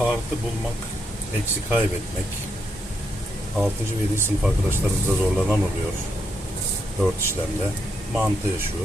artı bulmak, eksi kaybetmek. 6. ve 7. sınıf arkadaşlarımızda zorlanan oluyor. 4 işlemde. Mantığı şu.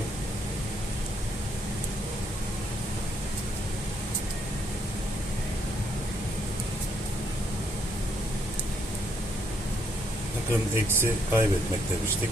Bakın eksi kaybetmek demiştik.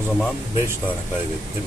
O zaman 5 tane kaybettim.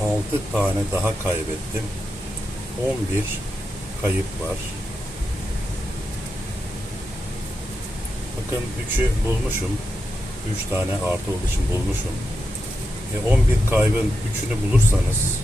6 tane daha kaybettim. 11 kayıp var. Bakın 3'ü bulmuşum. 3 tane artı olduğu için bulmuşum. E 11 kaybın 3'ünü bulursanız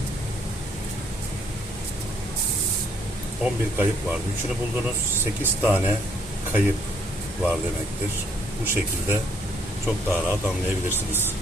11 kayıp vardı. 3'ünü buldunuz. 8 tane kayıp var demektir. Bu şekilde çok daha rahat anlayabilirsiniz.